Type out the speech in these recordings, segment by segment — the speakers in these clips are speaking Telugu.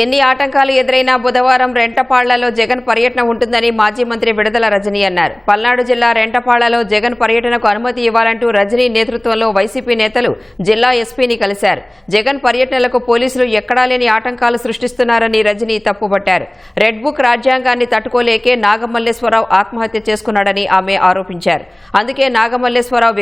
ఎన్ని ఆటంకాలు ఎదురైనా బుధవారం రెంటపాళ్ళలో జగన్ పర్యటన ఉంటుందని మాజీ మంత్రి విడుదల రజనీ అన్నారు. పల్నాడు జిల్లా రెంటపాళ్ళలో జగన్ పర్యటనకు అనుమతి ఇవ్వాలంటూ రజనీ నేతృత్వంలో వైసీపీ నేతలు జిల్లా ఎస్పీని కలిశారు. జగన్ పర్యటనలకు పోలీసులు ఎక్కడా లేని ఆటంకాలు సృష్టిస్తున్నారని రజనీ తప్పుపట్టారు. రెడ్ బుక్ రాజ్యాంగాన్ని తట్టుకోలేకే నాగమల్లేశ్వరరావు ఆత్మహత్య చేసుకున్నాడని ఆమె ఆరోపించారు. అందుకే నాగమల్లేశ్వరరావు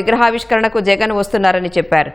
విగ్రహావిష్కరణకు జగన్ వస్తున్నారని చెప్పారు.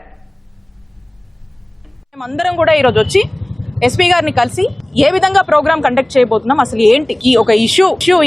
మేమందరం కూడా ఈరోజు వచ్చి ఎస్పీ గారిని కలిసి ఏ విధంగా ప్రోగ్రామ్ కండక్ట్ చేయబోతున్నాం? అసలు ఏంటి ఈ ఒక ఇష్యూ? ఇష్యూ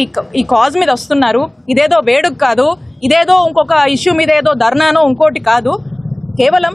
ఈ కాజ్ మీద వస్తున్నారు. ఇదేదో వేడుక కాదు. ఇదేదో ఇంకొక ఇష్యూ మీద ఏదో ధర్నానో ఇంకోటి కాదు. కేవలం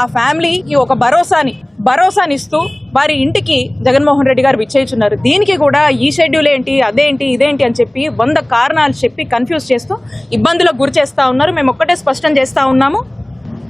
ఆ ఫ్యామిలీకి ఒక భరోసాని భరోసానిస్తూ వారి ఇంటికి జగన్మోహన్ రెడ్డి గారు విచ్చేయుచున్నారు దీనికి కూడా ఈ షెడ్యూల్ ఏంటి అదేంటి ఇదేంటి అని చెప్పి వంద కారణాలు చెప్పి కన్ఫ్యూజ్ చేస్తూ ఇబ్బందులకు గురి చేస్తూ ఉన్నారు. మేము ఒక్కటే స్పష్టం చేస్తూ ఉన్నాము.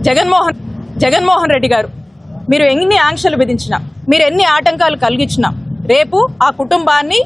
జగన్మోహన్ జగన్మోహన్ రెడ్డి గారు. మీరు ఎన్ని ఆంక్షలు విధించినా మీరు ఎన్ని ఆటంకాలు కలిగించినా రేపు ఆ కుటుంబాన్ని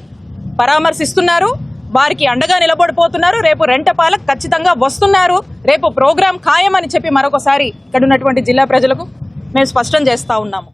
పరామర్శిస్తున్నారు వారికి అండగా నిలబడిపోతున్నారు రేపు రెంటపాలకు ఖచ్చితంగా వస్తున్నారు రేపు ప్రోగ్రాం ఖాయం అని చెప్పి మరొకసారి ఇక్కడ ఉన్నటువంటి జిల్లా ప్రజలకు మేము స్పష్టం చేస్తా ఉన్నాము.